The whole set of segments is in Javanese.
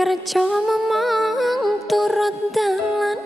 kerja memang turut dalan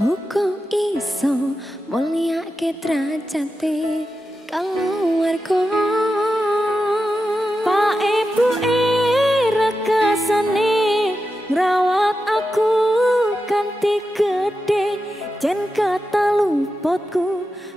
Muka iso mulia ke derajate keluarga Pak Ibu rekasane ngrawat aku kanthi gede jen kata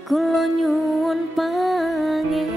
kula nyuwun pangestu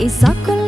Iso golek duit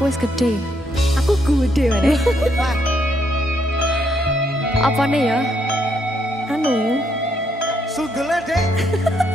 Aku wis gede. Aku gede mana? Apa nih ya? anu Sundele dek.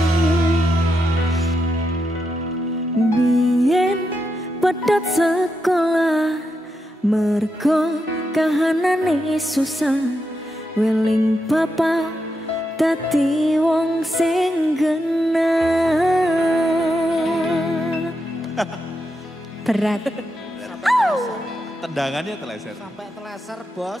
Tendangannya teleser. Sampai teleser bos.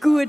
gue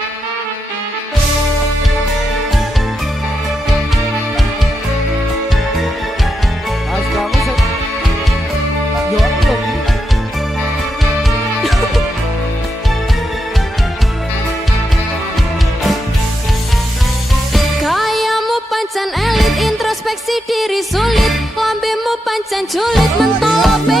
introspeksi diri sulit Lambemu pancen julit mentolo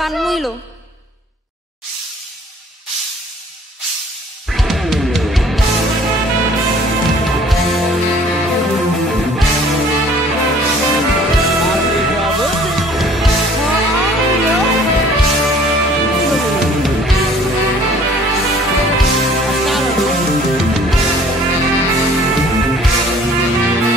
কান মুইল।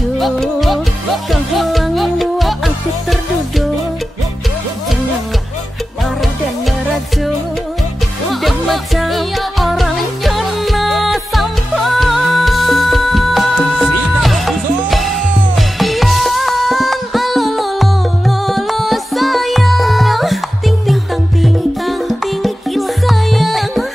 Oh, oh, oh.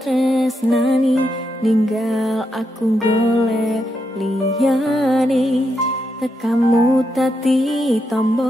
Tresnani ninggal aku golek liyane. Tekamu tati tombo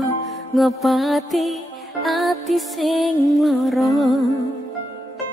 ngopati ati sing loro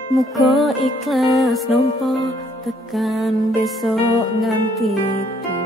muka ikhlas nompo tekan besok nganti tuwa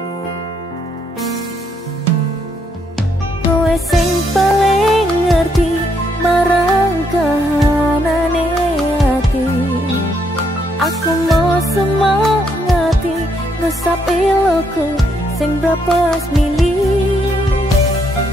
Ngesap iloku Sing berapa milih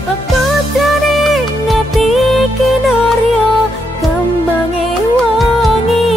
Apa jadi ngati kinaryo Kembangi wangi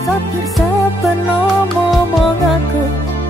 Sapir sapeno momong aku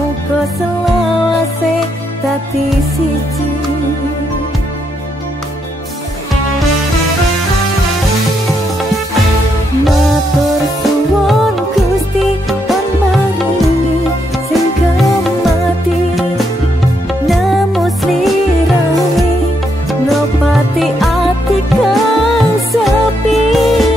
Muka selawase Tati siji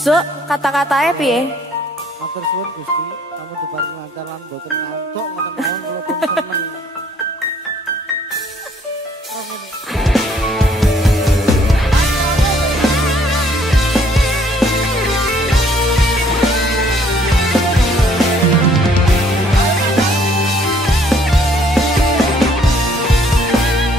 Busuk kata-katanya piye? Matur suwun Gusti,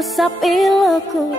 ngusap iloku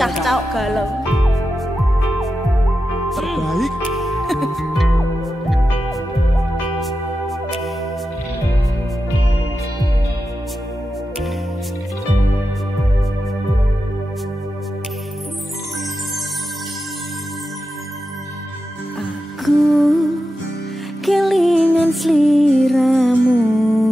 จา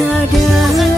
sadar